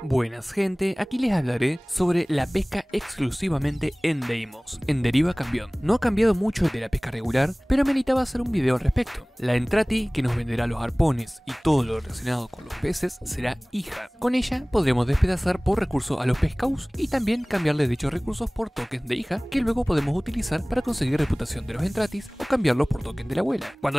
Buenas gente, aquí les hablaré sobre la pesca exclusivamente en Deimos, en Deriva Cambión. No ha cambiado mucho de la pesca regular, pero meritaba hacer un video al respecto. La Entrati, que nos venderá los arpones y todo lo relacionado con los peces, será hija. Con ella podremos despedazar por recursos a los pescaus y también cambiarle dichos recursos por tokens de hija, que luego podemos utilizar para conseguir reputación de los Entratis o cambiarlos por tokens de la abuela. Cuando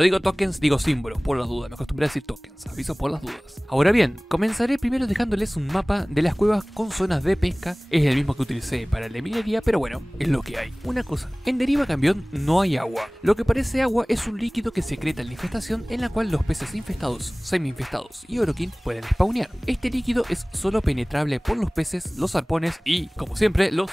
digo tokens, digo símbolos, por las dudas, me acostumbré a decir tokens, aviso por las dudas. Ahora bien, comenzaré primero dejándoles un mapa de las cuevas con zonas de pesca es el mismo que utilicé para de minería, pero bueno, es lo que hay. Una cosa, en Deriva Cambión no hay agua. Lo que parece agua es un líquido que secreta la infestación en la cual los peces infestados, semi-infestados y orokin pueden spawnear. Este líquido es solo penetrable por los peces, los arpones y, como siempre, los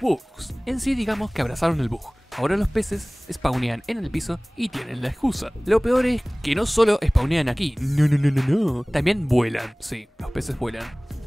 bugs. En sí digamos que abrazaron el bug. Ahora los peces spawnean en el piso y tienen la excusa. Lo peor es que no solo spawnean aquí, no, no, no, no, no, también vuelan. Sí, los peces vuelan.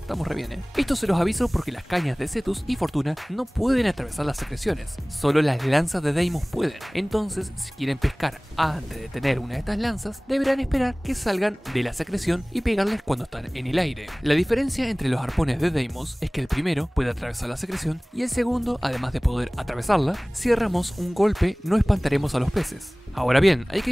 ¿Eh? Esto se los aviso porque las cañas de Cetus y Fortuna no pueden atravesar las secreciones. Solo las lanzas de Deimos pueden. Entonces, si quieren pescar antes de tener una de estas lanzas, deberán esperar que salgan de la secreción y pegarles cuando están en el aire. La diferencia entre los arpones de Deimos es que el primero puede atravesar la secreción y el segundo, además de poder atravesarla, si erramos un golpe no espantaremos a los peces. Ahora bien, hay que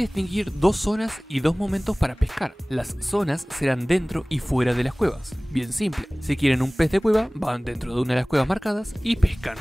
distinguir dos zonas y dos momentos para pescar. Las zonas serán dentro y fuera de las cuevas. Bien simple, si quieren un pez de cueva, van dentro de una de las cuevas marcadas y pescan.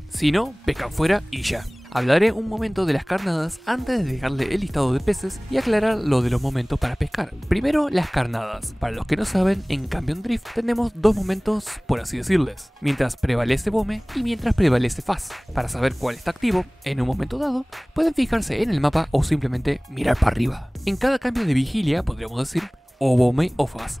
Si no, pescan fuera y ya. Hablaré un momento de las carnadas antes de dejarle el listado de peces y aclarar lo de los momentos para pescar. Primero, las carnadas. Para los que no saben, en Campion Drift tenemos dos momentos, por así decirles. Mientras prevalece Bome y mientras prevalece Faz. Para saber cuál está activo, en un momento dado, pueden fijarse en el mapa o simplemente mirar para arriba. En cada cambio de vigilia, podríamos decir, o Bome o Faz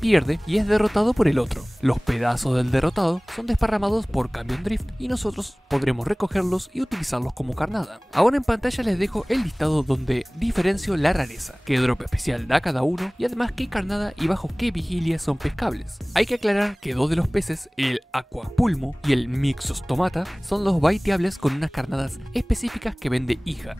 pierde y es derrotado por el otro. Los pedazos del derrotado son desparramados por Camion Drift y nosotros podremos recogerlos y utilizarlos como carnada. Ahora en pantalla les dejo el listado donde diferencio la rareza, qué drop especial da cada uno y además qué carnada y bajo qué vigilia son pescables. Hay que aclarar que dos de los peces, el Aquapulmo y el Mixostomata, son los baiteables con unas carnadas específicas que vende hija.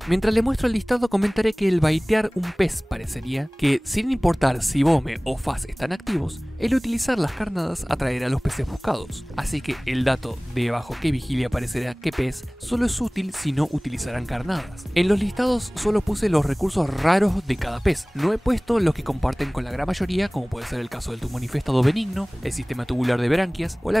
Mientras le muestro el listado comentaré que el baitear un pez parecería que sin importar si o Faz están activos, el utilizar las carnadas atraerá a los peces buscados, así que el dato de bajo qué vigilia aparecerá qué pez solo es útil si no utilizarán carnadas. En los listados solo puse los recursos raros de cada pez, no he puesto los que comparten con la gran mayoría como puede ser el caso del tumor infestado benigno, el sistema tubular de branquias o la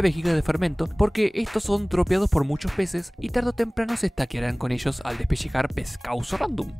vejiga de fermento, porque estos son tropeados por muchos peces y tarde o temprano se estaquearán con ellos al despellejar pescaus random.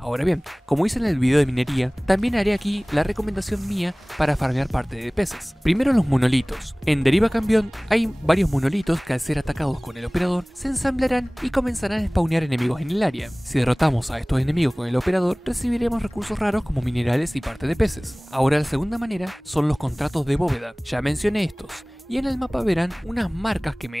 Ahora bien, como hice en el video de minería, también haré aquí la recomendación mía para farmear parte de peces. Primero los monolitos. En Deriva Cambión hay varios monolitos que al ser atacados con el operador se ensamblarán y comenzarán a spawnear enemigos en el área. Si derrotamos a estos enemigos con el operador, recibiremos recursos raros como minerales y parte de peces. Ahora la segunda manera son los contratos de bóveda. Ya mencioné estos, y en el mapa verán unas marcas que me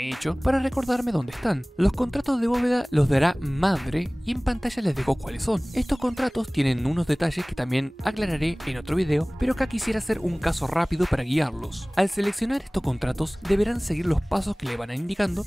he hecho para recordarme dónde están. Los contratos de bóveda los dará madre y en pantalla les dejo cuáles son. Estos contratos tienen unos detalles que también aclararé en otro video, pero acá quisiera hacer un caso rápido para guiarlos. Al seleccionar estos contratos deberán seguir los pasos que le van indicando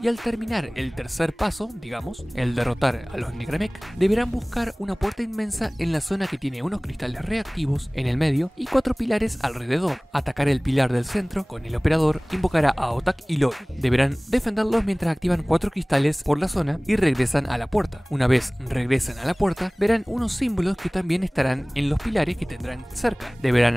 y al terminar el tercer paso, digamos, el derrotar a los Necramech, deberán buscar una puerta inmensa en la zona que tiene unos cristales reactivos en el medio y cuatro pilares alrededor. Atacar el pilar del centro con el operador invocará a Otak y Lori. Deberán defenderlos mientras activan cuatro cristales por la zona y regresan a la puerta. Una vez regresan a la puerta, verán unos símbolos que también estarán en los pilares que tendrán cerca. Deberán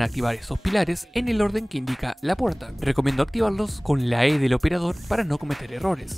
activar esos pilares en el orden que indica la puerta. Recomiendo activarlos con la E del operador para no cometer errores.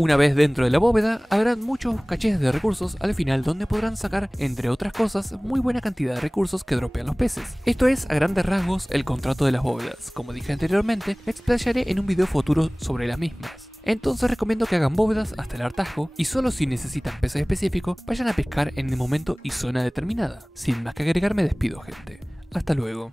Una vez dentro de la bóveda, habrá muchos cachés de recursos al final donde podrán sacar, entre otras cosas, muy buena cantidad de recursos que dropean los peces. Esto es, a grandes rasgos, el contrato de las bóvedas. Como dije anteriormente, me explayaré en un video futuro sobre las mismas. Entonces recomiendo que hagan bóvedas hasta el hartazgo y solo si necesitan peces específicos, vayan a pescar en el momento y zona determinada. Sin más que agregar me despido gente. Hasta luego.